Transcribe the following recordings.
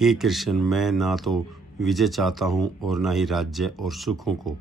हे कृष्ण, मैं ना तो विजय चाहता हूँ और ना ही राज्य और सुखों को।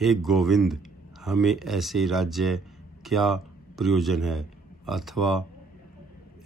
हे गोविंद, हमें ऐसे राज्य क्या प्रयोजन है? अथवा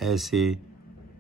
ऐसे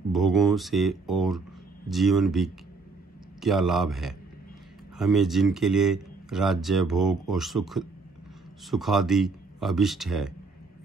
भोगों से और जीवन भी क्या लाभ है? हमें जिनके लिए राज्य, भोग और सुख, सुखादि अभिष्ट है,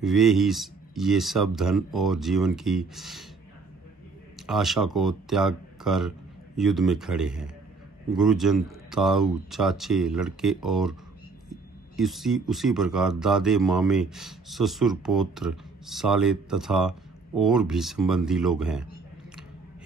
वे ही ये सब धन और जीवन की आशा को त्याग कर युद्ध में खड़े हैं। गुरुजन ताऊ चाचे, लड़के और इसी, उसी प्रकार दादे, मामे, ससुर, पोत्र, साले तथा और भी संबंधी लोग हैं।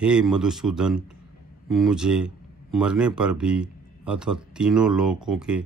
हे मधुसूदन, मुझे मरने पर भी अथवा तीनों लोगों के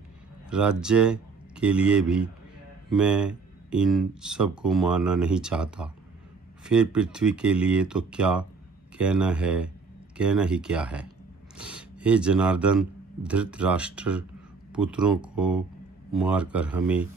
राज्य के लिए भी मैं इन सबको मारना नहीं चाहता। फिर पृथ्वी के लिए तो क्या कहना है कहना ही क्या है? हे जनार्दन धृतराष्ट्र पुत्रों को मारकर हमें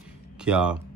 क्या